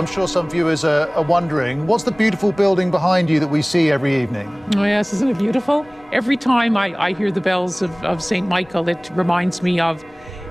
I'm sure some viewers are, are, wondering what's the beautiful building behind you that we see every evening? Oh, yes, isn't it beautiful? Every time I, I hear the bells of, of St. Michael, it reminds me of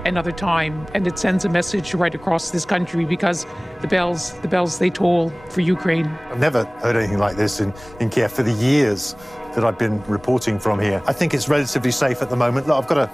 another time and it sends a message right across this country because the bells the bells they toll for Ukraine. I've never heard anything like this in, in Kiev for the years that I've been reporting from here. I think it's relatively safe at the moment. Look, I've got a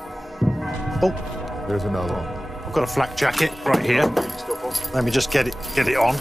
Oh, there's another one. I've got a flak jacket right here. Let me just get it get it on.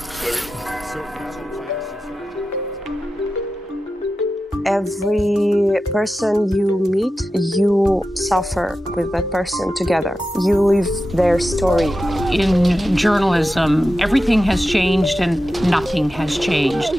every person you meet, you suffer with that person together. You live their story. In journalism, everything has changed and nothing has changed.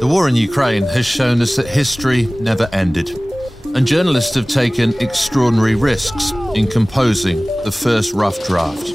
The war in Ukraine has shown us that history never ended. And journalists have taken extraordinary risks in composing the first rough draft.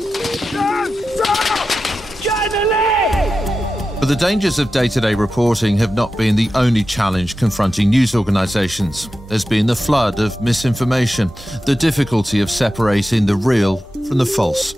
But the dangers of day to day reporting have not been the only challenge confronting news organisations. There's been the flood of misinformation, the difficulty of separating the real from the false.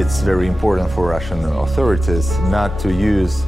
It's very important for Russian authorities not to use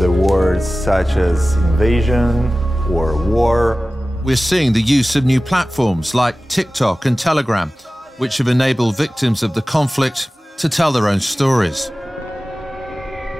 the words such as invasion or war. We're seeing the use of new platforms like TikTok and Telegram, which have enabled victims of the conflict to tell their own stories.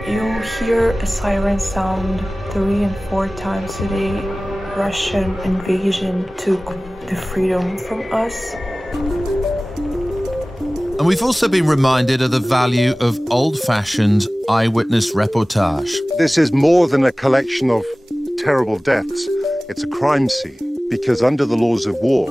You hear a siren sound three and four times a day. Russian invasion took the freedom from us. And we've also been reminded of the value of old fashioned eyewitness reportage. This is more than a collection of terrible deaths, it's a crime scene because, under the laws of war,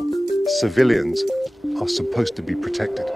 civilians are supposed to be protected.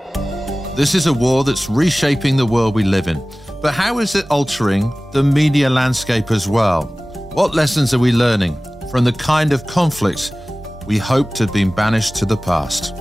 This is a war that's reshaping the world we live in. But how is it altering the media landscape as well? What lessons are we learning from the kind of conflicts we hope to have been banished to the past?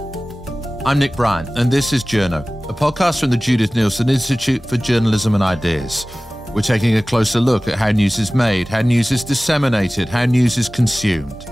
I'm Nick Bryant, and this is Journo, a podcast from the Judith Neilson Institute for Journalism and Ideas. We're taking a closer look at how news is made, how news is disseminated, how news is consumed.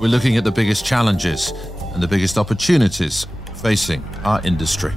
We're looking at the biggest challenges and the biggest opportunities facing our industry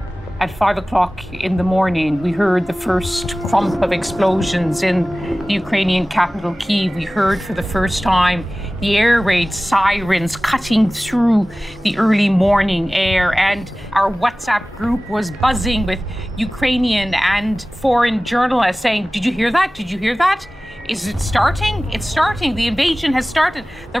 at five o'clock in the morning, we heard the first crump of explosions in the Ukrainian capital, Kiev. We heard for the first time the air raid sirens cutting through the early morning air. And our WhatsApp group was buzzing with Ukrainian and foreign journalists saying, Did you hear that? Did you hear that? Is it starting? It's starting. The invasion has started. The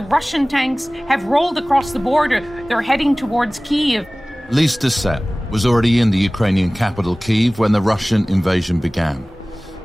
Russian tanks have rolled across the border. They're heading towards Kiev. Lise Doucet was already in the Ukrainian capital Kiev when the Russian invasion began.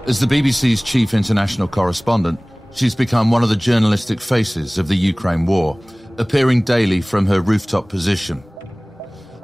As the BBC's chief international correspondent, she's become one of the journalistic faces of the Ukraine war, appearing daily from her rooftop position.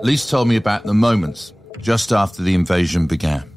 Lise told me about the moments just after the invasion began.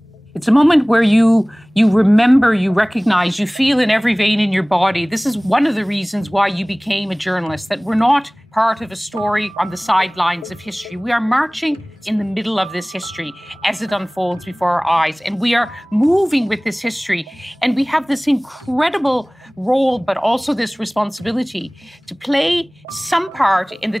It's a moment where you you remember, you recognize, you feel in every vein in your body. This is one of the reasons why you became a journalist, that we're not part of a story on the sidelines of history. We are marching in the middle of this history as it unfolds before our eyes. And we are moving with this history. And we have this incredible role, but also this responsibility to play some part in the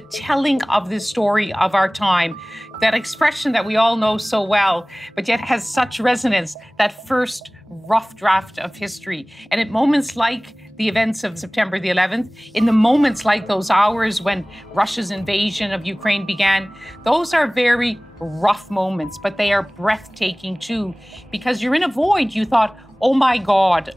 telling of this story of our time. That expression that we all know so well, but yet has such resonance, that first rough draft of history. And at moments like the events of September the 11th, in the moments like those hours when Russia's invasion of Ukraine began, those are very rough moments, but they are breathtaking too, because you're in a void. You thought, oh my God,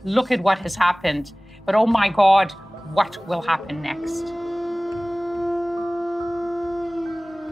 look at what has happened. But oh my God, what will happen next?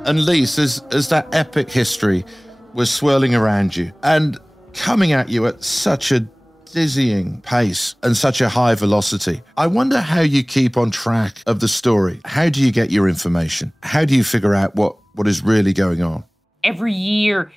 And Lise, as, as that epic history was swirling around you and coming at you at such a dizzying pace and such a high velocity. I wonder how you keep on track of the story. How do you get your information? How do you figure out what, what is really going on? Every year,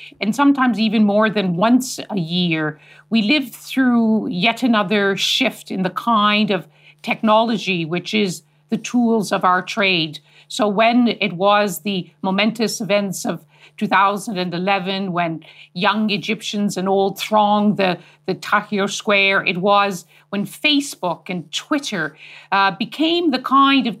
and sometimes even more than once a year, we live through yet another shift in the kind of technology which is the tools of our trade. So when it was the momentous events of 2011 when young Egyptians and old thronged the, the Tahrir Square. It was when Facebook and Twitter uh, became the kind of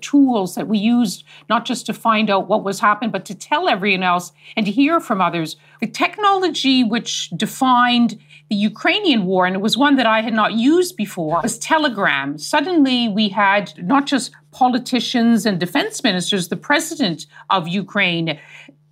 tools that we used not just to find out what was happening, but to tell everyone else and to hear from others. The technology which defined the Ukrainian war, and it was one that I had not used before, was Telegram. Suddenly we had not just politicians and defense ministers, the president of Ukraine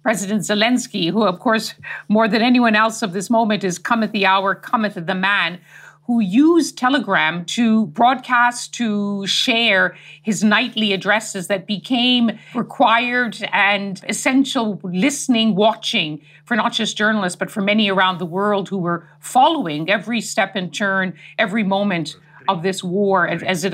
President Zelensky, who, of course, more than anyone else of this moment is cometh the hour, cometh the man, who used Telegram to broadcast, to share his nightly addresses that became required and essential listening, watching for not just journalists, but for many around the world who were following every step and turn, every moment of this war as it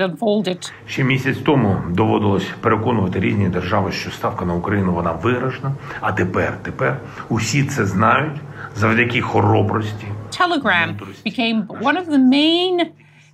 unfolded. Ще місяць тому доводилось переконувати різні держави, що ставка на Україну вона виграшна. А тепер, тепер усі це знають завдяки хоробрості. Telegram became one of the main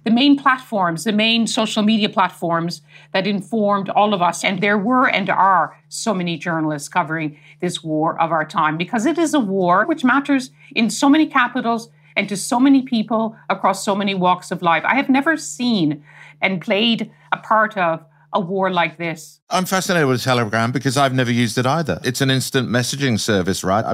the main platforms, the main social media platforms that informed all of us. And there were and are so many journalists covering this war of our time because it is a war which matters in so many capitals and to so many people across so many walks of life. I have never seen and played a part of a war like this. I'm fascinated with Telegram because I've never used it either. It's an instant messaging service, right? I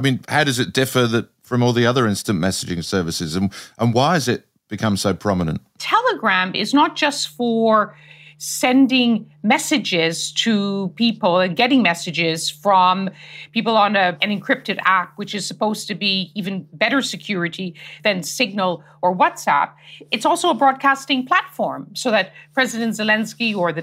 mean, how does it differ that from all the other instant messaging services and and why has it become so prominent? Telegram is not just for sending messages to people and getting messages from people on a, an encrypted app, which is supposed to be even better security than Signal or WhatsApp. It's also a broadcasting platform so that President Zelensky or the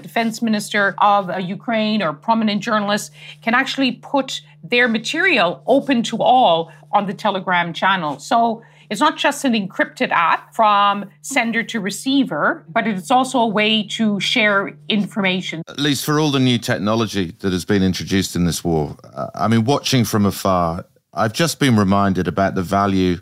defense minister of uh, Ukraine or prominent journalists can actually put their material open to all on the Telegram channel. So it's not just an encrypted app from sender to receiver, but it's also a way to share information. At least for all the new technology that has been introduced in this war, uh, I mean, watching from afar, I've just been reminded about the value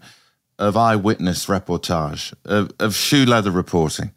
of eyewitness reportage, of, of shoe leather reporting.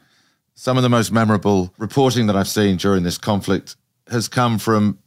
Some of the most memorable reporting that I've seen during this conflict has come from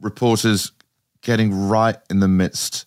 reporters getting right in the midst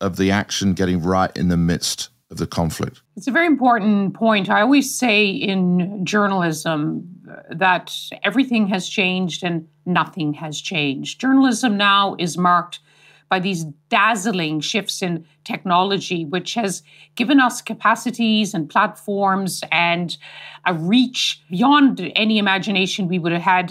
of the action, getting right in the midst of the conflict? It's a very important point. I always say in journalism that everything has changed and nothing has changed. Journalism now is marked by these dazzling shifts in technology, which has given us capacities and platforms and a reach beyond any imagination we would have had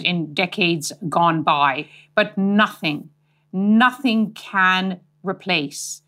in decades gone by. But nothing, nothing can replace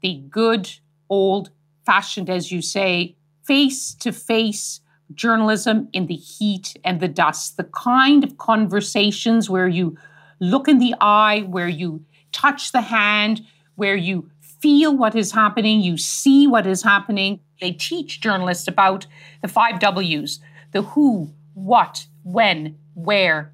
the good old fashioned, as you say, face to face journalism in the heat and the dust, the kind of conversations where you look in the eye, where you touch the hand, where you feel what is happening, you see what is happening. They teach journalists about the five W's the who, what, when, where,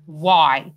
why.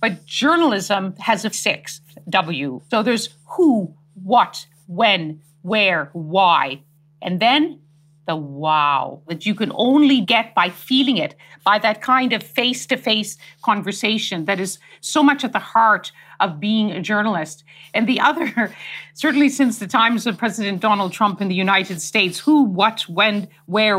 But journalism has a sixth W. So there's who, what, when, where, why. And then the wow that you can only get by feeling it, by that kind of face to face conversation that is so much at the heart of being a journalist. And the other, certainly since the times of President Donald Trump in the United States, who, what, when, where,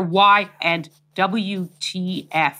why, and WTF.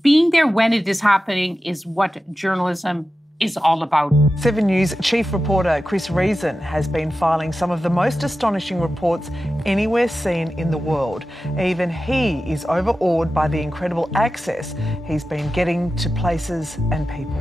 Being there when it is happening is what journalism is all about. Seven News chief reporter Chris Reason has been filing some of the most astonishing reports anywhere seen in the world. Even he is overawed by the incredible access he's been getting to places and people.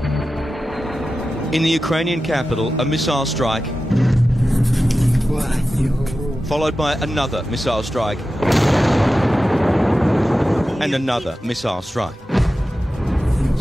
In the Ukrainian capital, a missile strike, followed by another missile strike, and another missile strike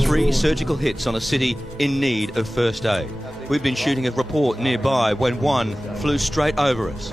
three surgical hits on a city in need of first aid. We've been shooting a report nearby when one flew straight over us.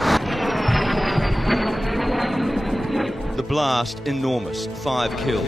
The blast enormous, five killed.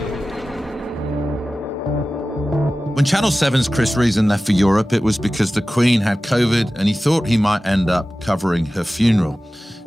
When Channel 7's Chris Reason left for Europe, it was because the Queen had COVID and he thought he might end up covering her funeral.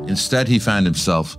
Instead, he found himself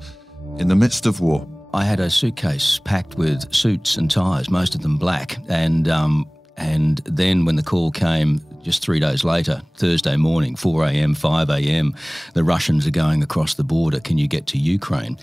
in the midst of war. I had a suitcase packed with suits and ties, most of them black, and um, And then when the call came just three days later, Thursday morning, 4 a.m., 5 a.m., the Russians are going across the border. Can you get to Ukraine?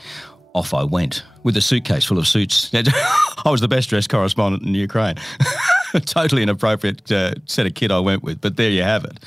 Off I went with a suitcase full of suits. I was the best dressed correspondent in Ukraine. totally inappropriate uh, set of kit I went with, but there you have it.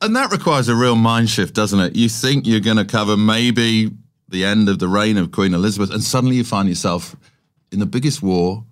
And that requires a real mind shift, doesn't it? You think you're going to cover maybe the end of the reign of Queen Elizabeth, and suddenly you find yourself in the biggest war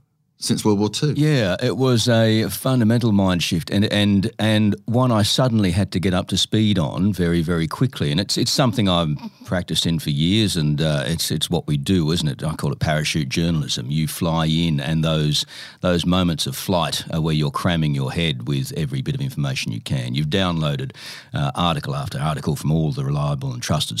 since World War II. Yeah, it was a fundamental mind shift, and and and one I suddenly had to get up to speed on very very quickly. And it's it's something I've practiced in for years, and uh, it's it's what we do, isn't it? I call it parachute journalism. You fly in, and those those moments of flight are where you're cramming your head with every bit of information you can. You've downloaded uh, article after article from all the reliable and trusted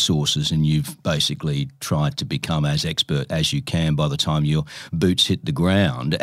sources, and you've basically tried to become as expert as you can by the time your boots hit the ground.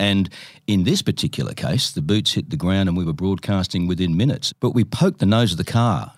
In this particular case, the boots hit the ground and we were broadcasting within minutes. But we poked the nose of the car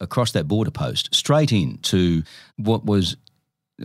across that border post straight into what was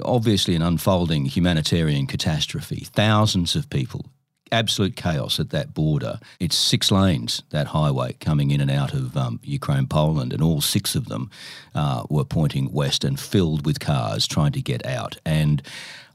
obviously an unfolding humanitarian catastrophe. Thousands of people, absolute chaos at that border. It's six lanes, that highway coming in and out of um, Ukraine, Poland, and all six of them uh, were pointing west and filled with cars trying to get out. And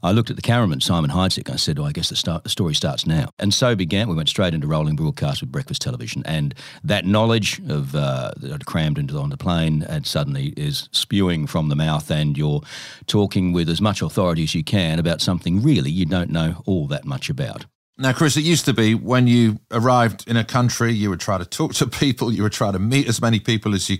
I looked at the cameraman, Simon Heidsieck, and I said, oh, I guess the, start, the story starts now. And so began. We went straight into rolling broadcast with breakfast television. And that knowledge of uh, that I'd crammed into on the plane and suddenly is spewing from the mouth, and you're talking with as much authority as you can about something really you don't know all that much about. Now, Chris, it used to be when you arrived in a country, you would try to talk to people, you would try to meet as many people as you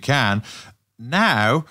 can. Now,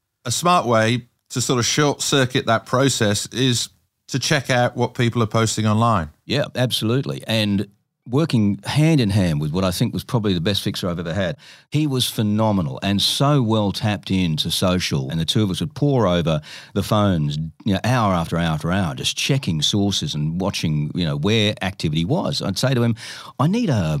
a smart way to sort of short circuit that process is to check out what people are posting online. Yeah, absolutely. And working hand in hand with what I think was probably the best fixer I've ever had. He was phenomenal and so well tapped into social. And the two of us would pour over the phones, you know, hour after hour after hour, just checking sources and watching, you know, where activity was. I'd say to him, I need a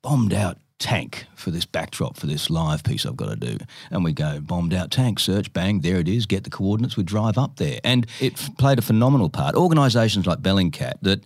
bombed out tank for this backdrop for this live piece I've got to do. And we go, bombed out tank, search, bang, there it is, get the coordinates, we drive up there. And it played a phenomenal part. Organisations like Bellingcat that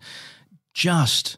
just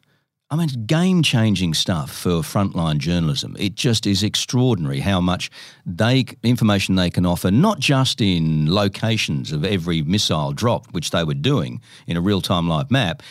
I mean, game changing stuff for frontline journalism. It just is extraordinary how much they information they can offer, not just in locations of every missile dropped, which they were doing in a real time live map,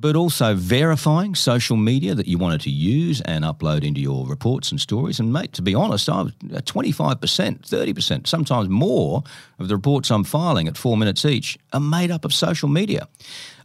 but also verifying social media that you wanted to use and upload into your reports and stories. And mate, to be honest, I was 25%, 30%, sometimes more of the reports I'm filing at four minutes each are made up of social media.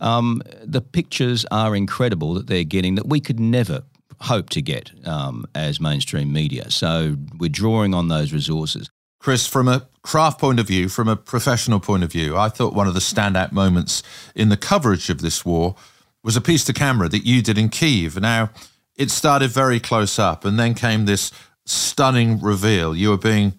Um, the pictures are incredible that they're getting that we could never hope to get um, as mainstream media. So we're drawing on those resources. Chris, from a craft point of view, from a professional point of view, I thought one of the standout moments in the coverage of this war was a piece to camera that you did in Kiev. Now, it started very close up, and then came this stunning reveal. You were being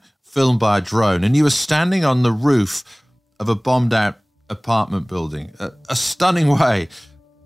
filmed by a drone, and you were standing on the roof of a bombed out apartment building. A, a stunning way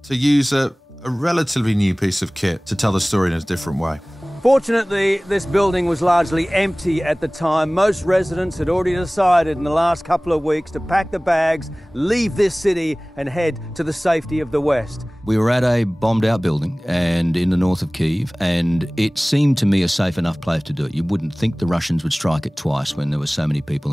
to use a, a relatively new piece of kit to tell the story in a different way. Fortunately, this building was largely empty at the time. Most residents had already decided in the last couple of weeks to pack the bags, leave this city, and head to the safety of the West. We were at a bombed out building and in the north of Kiev, and it seemed to me a safe enough place to do it. You wouldn't think the Russians would strike it twice when there were so many people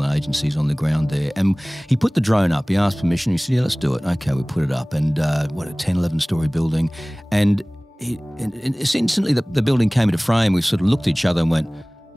and agencies on the ground there. And he put the drone up, he asked permission, he said, Yeah, let's do it. Okay, we put it up, and uh, what, a 10, 11 story building. And and, and instantly the, the building came into frame. We sort of looked at each other and went,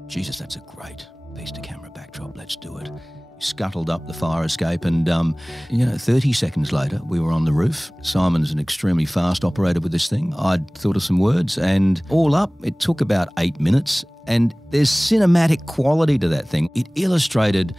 Jesus, that's a great piece to camera backdrop. Let's do it. Scuttled up the fire escape, and um, you know, 30 seconds later, we were on the roof. Simon's an extremely fast operator with this thing. I'd thought of some words, and all up, it took about eight minutes. And there's cinematic quality to that thing. It illustrated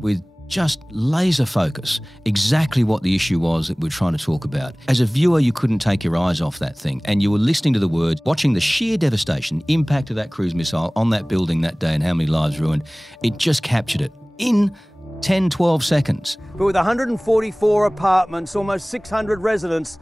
with just laser focus exactly what the issue was that we're trying to talk about. As a viewer, you couldn't take your eyes off that thing, and you were listening to the words, watching the sheer devastation, impact of that cruise missile on that building that day, and how many lives ruined. It just captured it in 10, 12 seconds. But with 144 apartments, almost 600 residents,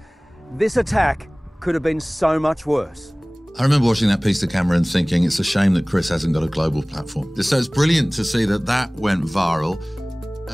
this attack could have been so much worse. I remember watching that piece to camera and thinking it's a shame that Chris hasn't got a global platform. So it's brilliant to see that that went viral.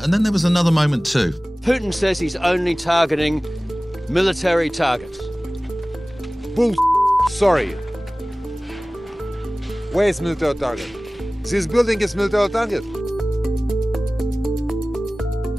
And then there was another moment too. Putin says he's only targeting military targets. Bull. Sorry. Where is military target? This building is military target.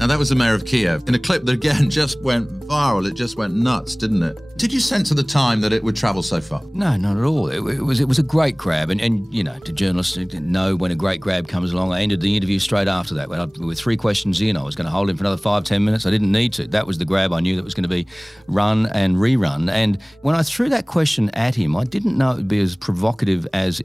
Now, that was the mayor of Kiev in a clip that again just went viral. It just went nuts, didn't it? Did you sense at the time that it would travel so far? No, not at all. It, it was it was a great grab, and, and you know, to journalists know when a great grab comes along. I ended the interview straight after that. With three questions in, I was going to hold him for another five ten minutes. I didn't need to. That was the grab I knew that was going to be run and rerun. And when I threw that question at him, I didn't know it would be as provocative as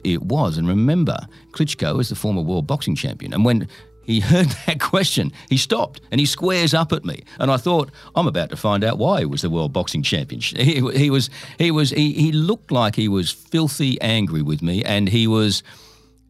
it was. And remember, Klitschko is the former world boxing champion, and when he heard that question. He stopped and he squares up at me, and I thought, I'm about to find out why he was the world boxing champion. He, he was, he was, he, he looked like he was filthy angry with me, and he was,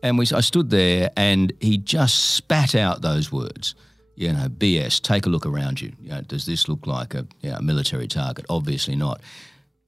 and we, I stood there, and he just spat out those words. You know, BS. Take a look around you. you know, does this look like a you know, military target? Obviously not.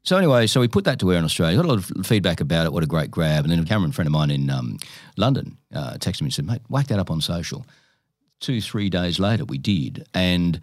So anyway, so we put that to air in Australia. Got a lot of feedback about it. What a great grab! And then a Cameron, friend of mine in um, London, uh, texted me and said, "Mate, whack that up on social." Two, three days later, we did, and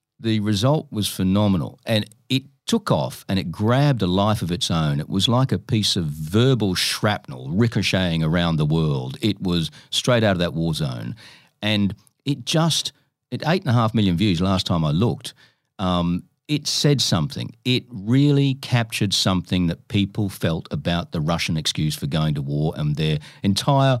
the result was phenomenal. And it took off and it grabbed a life of its own. It was like a piece of verbal shrapnel ricocheting around the world. It was straight out of that war zone, and it just at eight and a half million views last time I looked. Um, it said something. It really captured something that people felt about the Russian excuse for going to war and their entire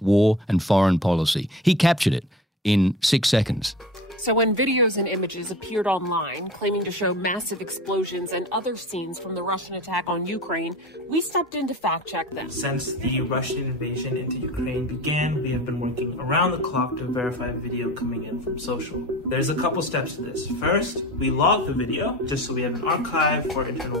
war and foreign policy. He captured it in six seconds. So, when videos and images appeared online claiming to show massive explosions and other scenes from the Russian attack on Ukraine, we stepped in to fact check them. Since the Russian invasion into Ukraine began, we have been working around the clock to verify video coming in from social. There's a couple steps to this. First, we log the video just so we have an archive for internal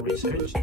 research.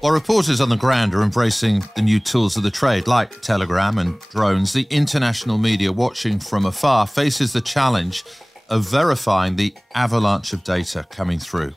While reporters on the ground are embracing the new tools of the trade, like Telegram and drones, the international media watching from afar faces the challenge of verifying the avalanche of data coming through.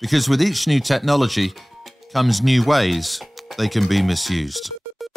Because with each new technology comes new ways they can be misused.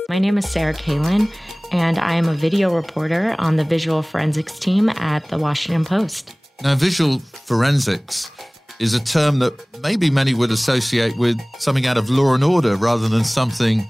My name is Sarah Cahlan, and I am a video reporter on the visual forensics team at the Washington Post. Now, visual forensics is a term that maybe many would associate with something out of law and order rather than something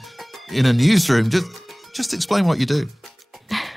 in a newsroom. Just, just explain what you do.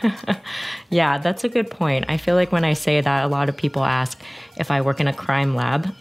yeah, that's a good point. I feel like when I say that, a lot of people ask if I work in a crime lab.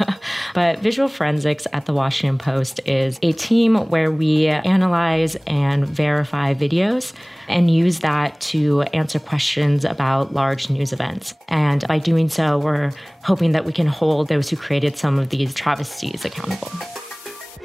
but visual forensics at the Washington Post is a team where we analyze and verify videos and use that to answer questions about large news events. And by doing so, we're hoping that we can hold those who created some of these travesties accountable.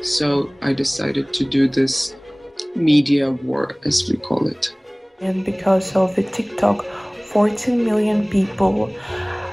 So I decided to do this media war, as we call it. And because of the TikTok, 14 million people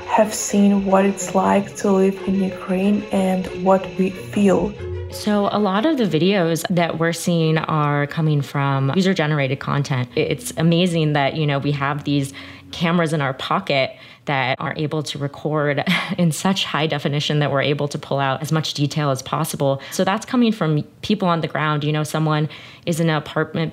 have seen what it's like to live in Ukraine and what we feel. So, a lot of the videos that we're seeing are coming from user generated content. It's amazing that, you know, we have these cameras in our pocket that are able to record in such high definition that we're able to pull out as much detail as possible. So that's coming from people on the ground. You know, someone is in an apartment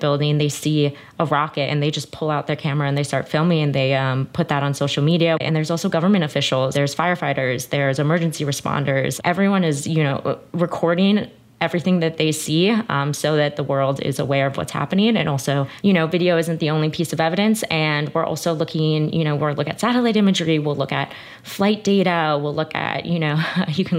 building, they see a rocket and they just pull out their camera and they start filming and they um, put that on social media. And there's also government officials, there's firefighters, there's emergency responders. Everyone is, you know, recording everything that they see um, so that the world is aware of what's happening. And also, you know, video isn't the only piece of evidence. And we're also looking, you know, we'll look at satellite imagery, we'll look at flight data, we'll look at, you know, you can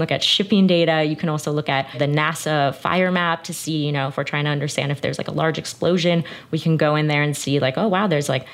look at shipping data. You can also look at the NASA fire map to see, you know, if we're trying to understand if there's like a large explosion, we can go in there and see, like, oh, wow, there's like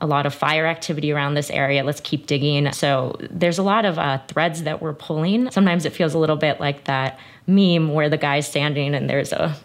a lot of fire activity around this area. Let's keep digging. So there's a lot of uh, threads that we're pulling. Sometimes it feels a little bit like that meme where the guy's standing and there's a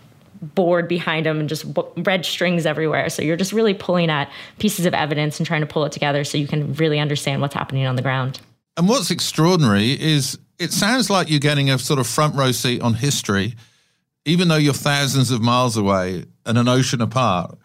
board behind him and just red strings everywhere. So you're just really pulling at pieces of evidence and trying to pull it together so you can really understand what's happening on the ground. And what's extraordinary is it sounds like you're getting a sort of front row seat on history, even though you're thousands of miles away and an ocean apart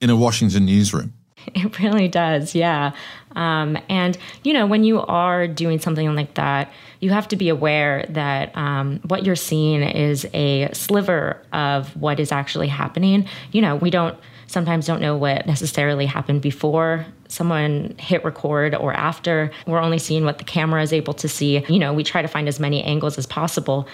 in a Washington newsroom. It really does, yeah. Um, and, you know, when you are doing something like that, you have to be aware that um, what you're seeing is a sliver of what is actually happening. You know, we don't sometimes don't know what necessarily happened before someone hit record or after. We're only seeing what the camera is able to see. You know, we try to find as many angles as possible.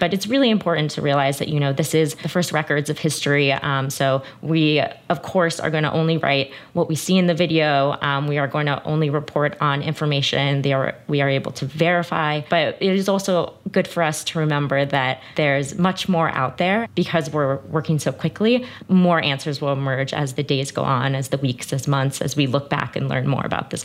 But it's really important to realize that, you know, this is the first records of history. Um, so we, of course, are going to only write what we see in the video. Um, we are going to only report on information they are, we are able to verify. But it is also good for us to remember that there's much more out there because we're working so quickly. More answers will emerge as the days go on, as the weeks, as months, as we look back and learn more about this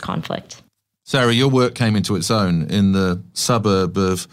conflict. Sarah, your work came into its own in the suburb of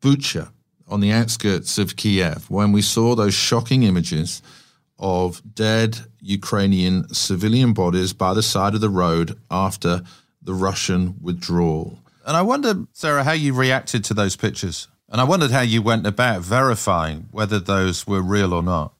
Bucha on the outskirts of Kiev when we saw those shocking images of dead Ukrainian civilian bodies by the side of the road after the Russian withdrawal. And I wonder, Sarah, how you reacted to those pictures. And I wondered how you went about verifying whether those were real or not.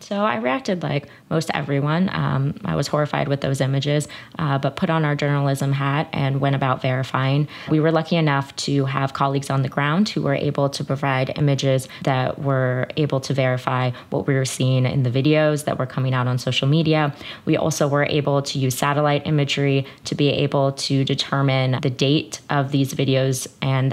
So I reacted like most everyone. Um, I was horrified with those images, uh, but put on our journalism hat and went about verifying. We were lucky enough to have colleagues on the ground who were able to provide images that were able to verify what we were seeing in the videos that were coming out on social media. We also were able to use satellite imagery to be able to determine the date of these videos and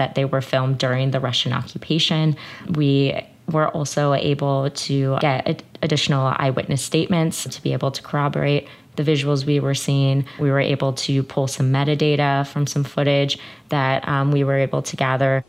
that they were filmed during the Russian occupation. We we're also able to get additional eyewitness statements to be able to corroborate the visuals we were seeing. We were able to pull some metadata from some footage that um, we were able to gather.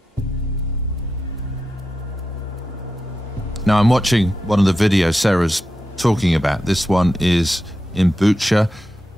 Now, I'm watching one of the videos Sarah's talking about. This one is in Bucha.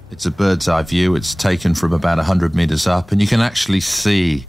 It's a bird's eye view. It's taken from about 100 meters up, and you can actually see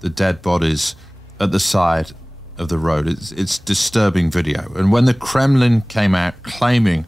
the dead bodies at the side of the road. It's, it's disturbing video. And when the Kremlin came out claiming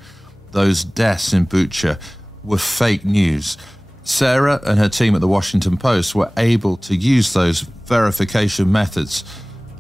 those deaths in Bucha were fake news, Sarah and her team at the Washington Post were able to use those verification methods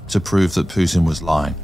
to prove that Putin was lying.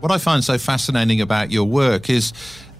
What I find so fascinating about your work is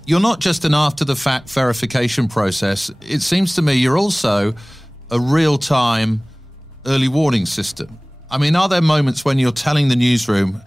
you're not just an after the fact verification process. It seems to me you're also a real time early warning system. I mean, are there moments when you're telling the newsroom,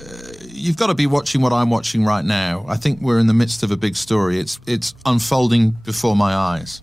uh, you've got to be watching what I'm watching right now? I think we're in the midst of a big story. It's it's unfolding before my eyes.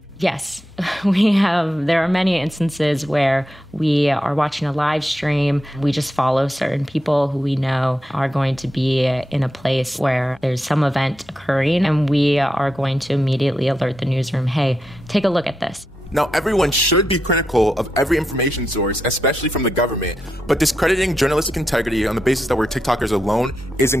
Yes, we have. There are many instances where we are watching a live stream. We just follow certain people who we know are going to be in a place where there's some event occurring, and we are going to immediately alert the newsroom hey, take a look at this. Now, everyone should be critical of every information source, especially from the government, but discrediting journalistic integrity on the basis that we're TikTokers alone isn't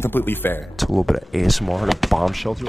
completely fair. It's a little bit of ASMR to bomb shelter.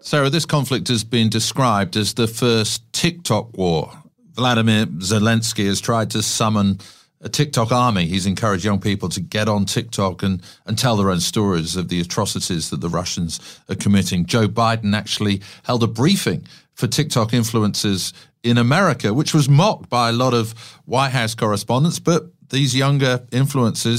Sarah, this conflict has been described as the first TikTok war. Vladimir Zelensky has tried to summon a TikTok army. He's encouraged young people to get on TikTok and, and tell their own stories of the atrocities that the Russians are committing. Joe Biden actually held a briefing for TikTok influencers in America, which was mocked by a lot of White House correspondents. But these younger influencers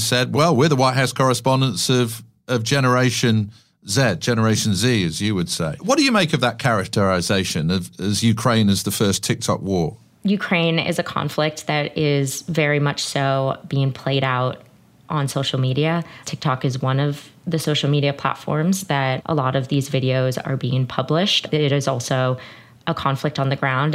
said, well, we're the White House correspondents of, of Generation Z, Generation Z, as you would say. What do you make of that characterization of as Ukraine as the first TikTok war? Ukraine is a conflict that is very much so being played out on social media. TikTok is one of the social media platforms that a lot of these videos are being published. It is also a conflict on the ground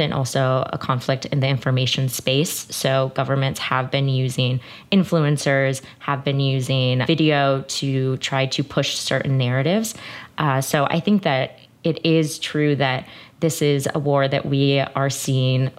and also a conflict in the information space. So, governments have been using influencers, have been using video to try to push certain narratives. Uh, so, I think that it is true that this is a war that we are seeing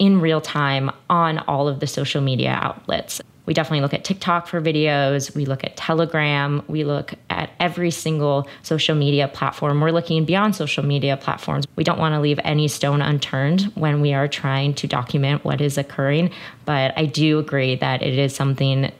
in real time on all of the social media outlets. We definitely look at TikTok for videos. We look at Telegram. We look at every single social media platform. We're looking beyond social media platforms. We don't want to leave any stone unturned when we are trying to document what is occurring. But I do agree that it is something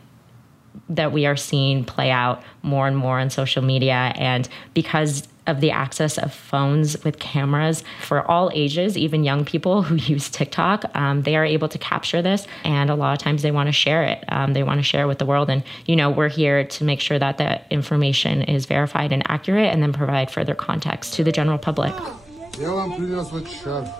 that we are seeing play out more and more on social media. And because of the access of phones with cameras for all ages, even young people who use TikTok. Um, they are able to capture this, and a lot of times they want to share it. Um, they want to share it with the world, and you know we're here to make sure that that information is verified and accurate, and then provide further context to the general public.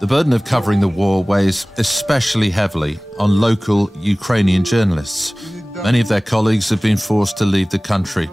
The burden of covering the war weighs especially heavily on local Ukrainian journalists. Many of their colleagues have been forced to leave the country.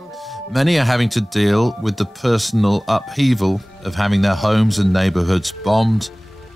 Many are having to deal with the personal upheaval of having their homes and neighborhoods bombed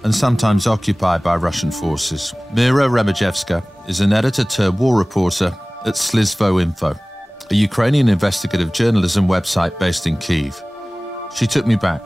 and sometimes occupied by Russian forces. Mira Remejevska is an editor turned war reporter at Slidstvo.Info, a Ukrainian investigative journalism website based in Kiev. She took me back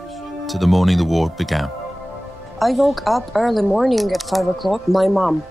to the morning the war began. I woke up early morning at 5 o'clock. My mom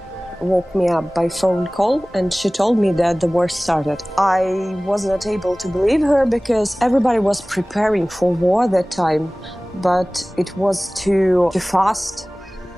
woke me up by phone call and she told me that the war started. I was not able to believe her because everybody was preparing for war that time, but it was too, too fast.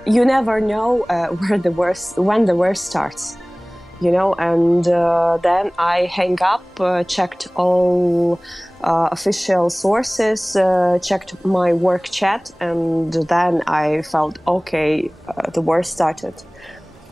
You never know uh, where the war, when the war starts. You know, and uh, then I hang up, uh, checked all uh, official sources, uh, checked my work chat, and then I felt okay, uh, the war started.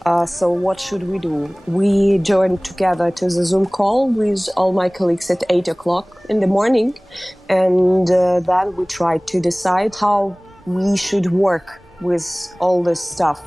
Uh, so what should we do? We joined together to the Zoom call with all my colleagues at 8 o'clock in the morning, and uh, then we tried to decide how we should work with all this stuff.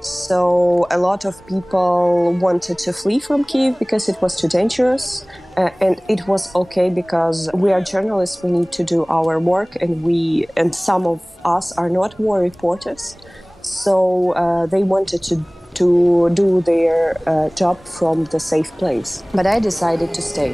So a lot of people wanted to flee from Kiev because it was too dangerous. Uh, and it was okay because we are journalists we need to do our work and we and some of us are not war reporters so uh, they wanted to to do their uh, job from the safe place but i decided to stay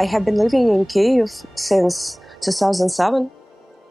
I have been living in Kiev since 2007.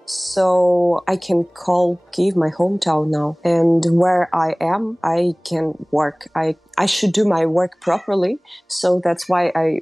So I can call Kiev my hometown now. And where I am, I can work. I, I should do my work properly. So that's why I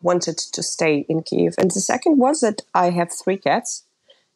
wanted to stay in Kiev. And the second was that I have three cats.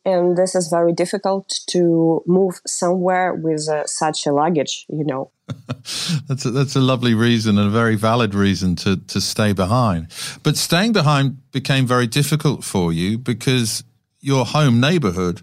And this is very difficult to move somewhere with uh, such a luggage, you know. that's a, that's a lovely reason and a very valid reason to to stay behind. But staying behind became very difficult for you because your home neighborhood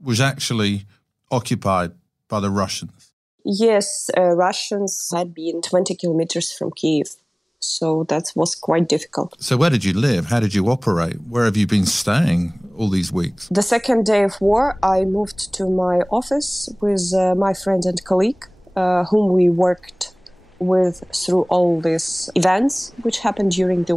was actually occupied by the Russians. Yes, uh, Russians had been 20 kilometers from Kiev. So that was quite difficult. So, where did you live? How did you operate? Where have you been staying all these weeks? The second day of war, I moved to my office with uh, my friend and colleague, uh, whom we worked with through all these events which happened during the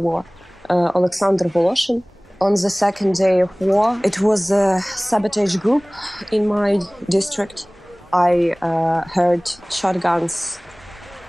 war. Uh, Alexander Voloshin, on the second day of war. It was a sabotage group in my district. I uh, heard shotguns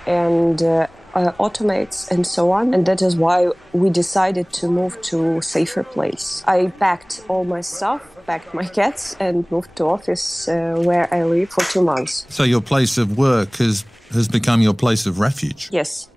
and uh, uh, automates and so on, and that is why we decided to move to safer place. I packed all my stuff, packed my cats, and moved to office uh, where I live for two months. So your place of work has has become your place of refuge. Yes.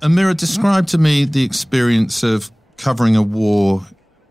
Amira, describe to me the experience of covering a war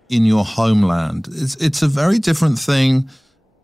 in your homeland. It's, it's a very different thing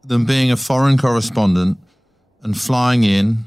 than being a foreign correspondent and flying in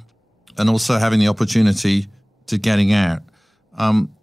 and also having the opportunity to getting out. Um,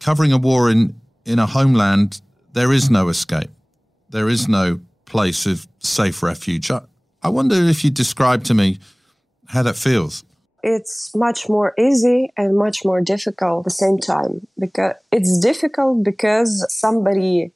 covering a war in, in a homeland, there is no escape. There is no place of safe refuge. I, I wonder if you describe to me how that feels. It's much more easy and much more difficult at the same time because it's difficult because somebody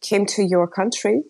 came to your country,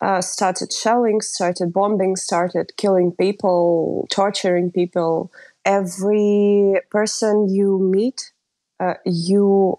uh, started shelling, started bombing, started killing people, torturing people. Every person you meet, uh, you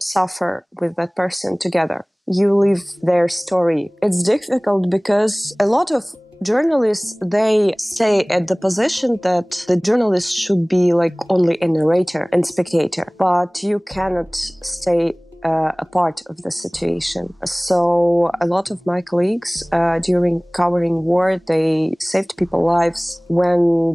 suffer with that person together. You live their story. It's difficult because a lot of journalists they stay at the position that the journalist should be like only a narrator and spectator but you cannot stay uh, a part of the situation. So a lot of my colleagues uh, during covering war, they saved people lives when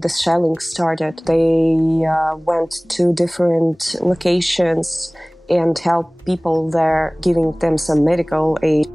the shelling started. They uh, went to different locations and helped people there, giving them some medical aid.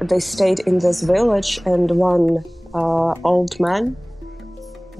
They stayed in this village, and one uh, old man,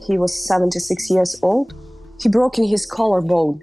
he was 76 years old, he broke in his collarbone.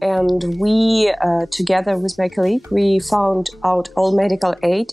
And we, uh, together with my colleague, we found out all medical aid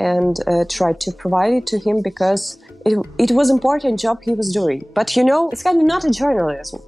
and uh, tried to provide it to him because it, it was important job he was doing. But you know, it's kind of not a journalism.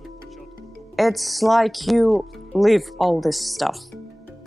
It's like you live all this stuff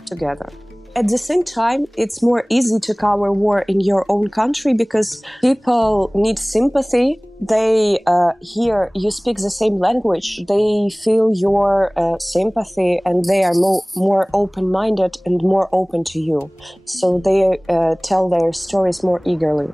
together. At the same time, it's more easy to cover war in your own country because people need sympathy. They uh, hear you speak the same language. They feel your uh, sympathy and they are mo- more open minded and more open to you. So they uh, tell their stories more eagerly.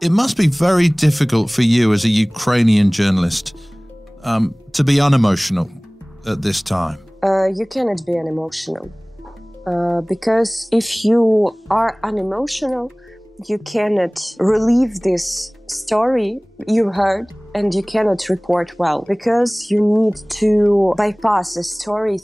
It must be very difficult for you as a Ukrainian journalist um, to be unemotional at this time. Uh, you cannot be unemotional uh, because if you are unemotional, you cannot relieve this story you heard and you cannot report well because you need to bypass the story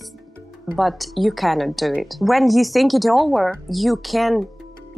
but you cannot do it when you think it over you can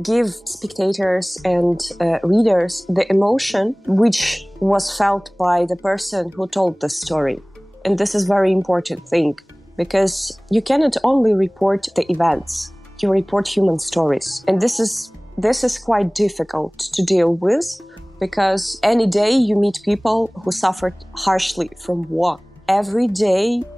give spectators and uh, readers the emotion which was felt by the person who told the story. And this is very important thing because you cannot only report the events, you report human stories. And this is this is quite difficult to deal with because any day you meet people who suffered harshly from war. Every day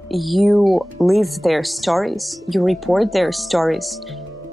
you live their stories, you report their stories,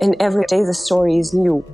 and every day the story is new.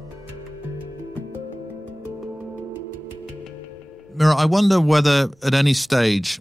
Mira, I wonder whether at any stage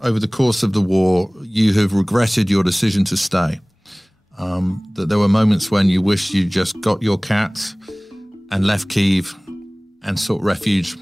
over the course of the war you have regretted your decision to stay. Um, that there were moments when you wished you just got your cat and left Kiev and sought refuge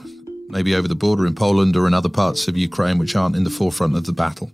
maybe over the border in Poland or in other parts of Ukraine which aren't in the forefront of the battle.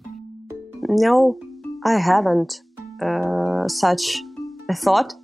No, I haven't uh, such a thought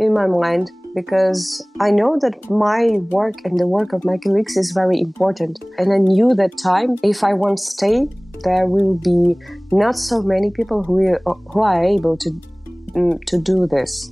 in my mind because I know that my work and the work of my colleagues is very important. And I knew that time, if I won't stay, there will be not so many people who, who are able to, mm, to do this.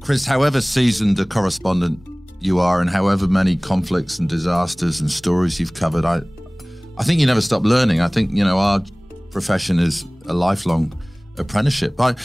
Chris, however seasoned a correspondent you are, and however many conflicts and disasters and stories you've covered, I, I think you never stop learning. I think you know our profession is a lifelong apprenticeship. I,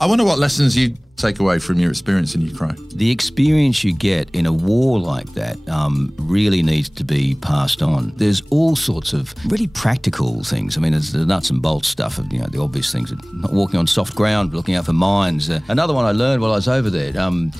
I wonder what lessons you take away from your experience in Ukraine? The experience you get in a war like that um, really needs to be passed on. There's all sorts of really practical things. I mean, there's the nuts and bolts stuff of you know the obvious things, not walking on soft ground, looking out for mines. Uh, another one I learned while I was over there: um,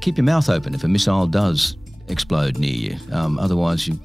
keep your mouth open if a missile does explode near you. Um, otherwise, you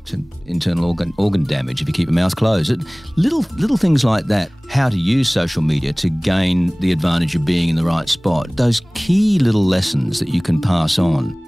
internal organ organ damage if you keep your mouth closed. It, little little things like that. How to use social media to gain the advantage of being in the right spot. Those key little lessons that you can pass on.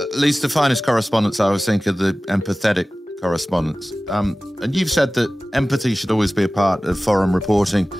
At least the finest correspondents, I always think, are the empathetic correspondents. Um, and you've said that empathy should always be a part of foreign reporting,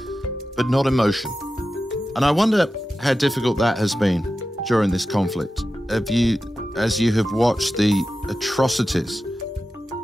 but not emotion. And I wonder how difficult that has been during this conflict. Have you, as you have watched the atrocities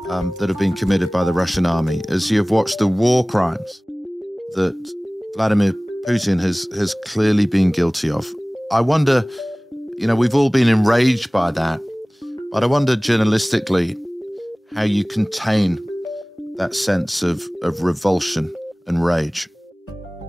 um, that have been committed by the Russian army, as you have watched the war crimes that Vladimir Putin has has clearly been guilty of, I wonder. You know, we've all been enraged by that, but I wonder journalistically how you contain that sense of, of revulsion and rage.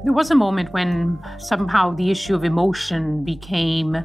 There was a moment when somehow the issue of emotion became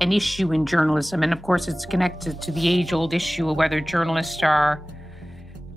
an issue in journalism. And of course, it's connected to the age old issue of whether journalists are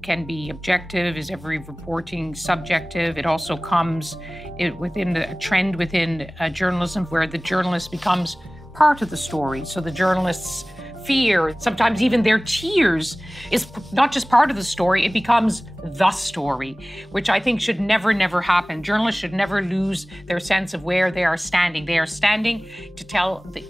can be objective is every reporting subjective it also comes it, within a trend within uh, journalism where the journalist becomes part of the story so the journalists fear, sometimes even their tears, is not just part of the story, it becomes the story, which I think should never, never happen. Journalists should never lose their sense of where they are standing. They are standing to tell the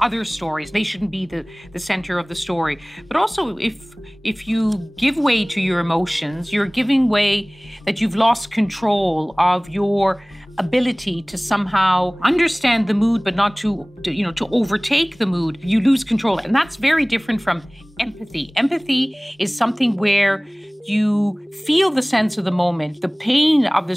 other stories. They shouldn't be the, the center of the story. But also, if if you give way to your emotions, you're giving way that you've lost control of your ability to somehow understand the mood but not to, to, you know to overtake the mood you lose control and that's very different from empathy empathy is something where you feel the sense of the moment, the pain of the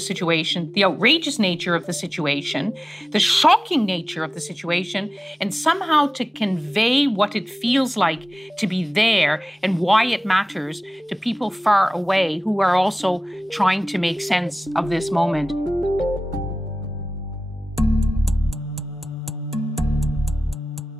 situation, the outrageous nature of the situation, the shocking nature of the situation, and somehow to convey what it feels like to be there and why it matters to people far away who are also trying to make sense of this moment.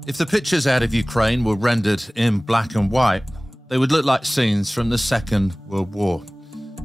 If the pictures out of Ukraine were rendered in black and white, they would look like scenes from the Second World War.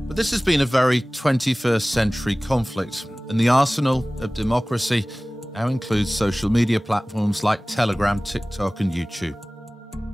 But this has been a very 21st century conflict, and the arsenal of democracy now includes social media platforms like Telegram, TikTok, and YouTube.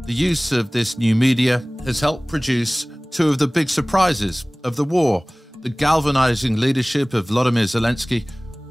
The use of this new media has helped produce two of the big surprises of the war the galvanizing leadership of Vladimir Zelensky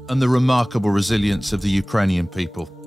and the remarkable resilience of the Ukrainian people.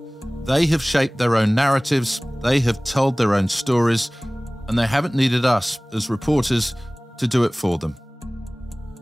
They have shaped their own narratives, they have told their own stories, and they haven't needed us as reporters to do it for them.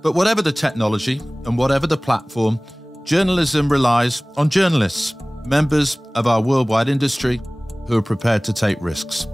But whatever the technology and whatever the platform, journalism relies on journalists, members of our worldwide industry who are prepared to take risks.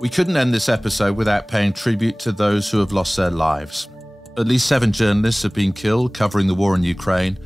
We couldn't end this episode without paying tribute to those who have lost their lives. At least seven journalists have been killed covering the war in Ukraine,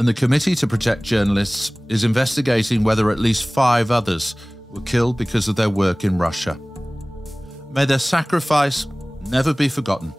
and the Committee to Protect Journalists is investigating whether at least five others were killed because of their work in Russia. May their sacrifice never be forgotten.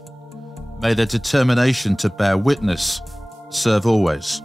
May their determination to bear witness serve always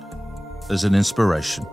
as an inspiration.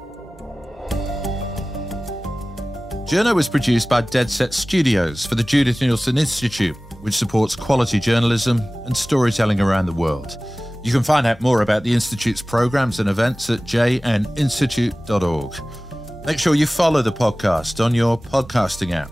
Journo was produced by Dead Set Studios for the Judith Neilson Institute, which supports quality journalism and storytelling around the world. You can find out more about the Institute's programs and events at jninstitute.org. Make sure you follow the podcast on your podcasting app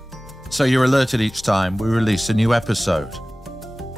so you're alerted each time we release a new episode.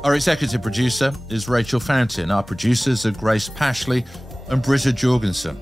Our executive producer is Rachel Fountain. Our producers are Grace Pashley and Britta Jorgensen.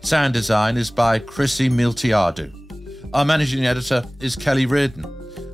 Sound design is by Chrissy Miltiadou. Our managing editor is Kelly Reardon.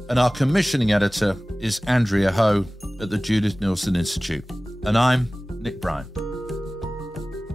And our commissioning editor is Andrea Ho at the Judith Neilson Institute. And I'm Nick Bryant.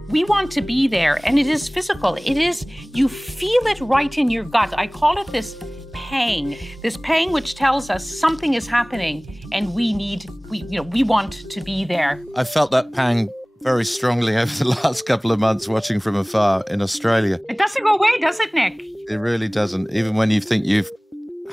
We want to be there, and it is physical. It is, you feel it right in your gut. I call it this pang, this pang which tells us something is happening and we need, we, you know, we want to be there. I felt that pang very strongly over the last couple of months watching from afar in Australia. It doesn't go away, does it, Nick? It really doesn't, even when you think you've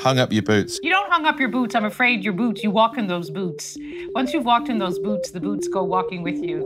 hung up your boots. You don't hung up your boots. I'm afraid your boots, you walk in those boots. Once you've walked in those boots, the boots go walking with you.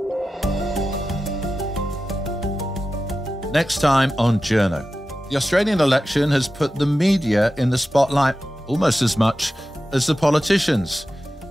Next time on Journo. The Australian election has put the media in the spotlight almost as much as the politicians.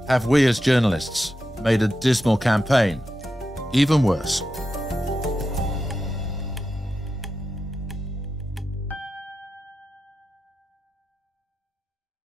Have we as journalists made a dismal campaign even worse?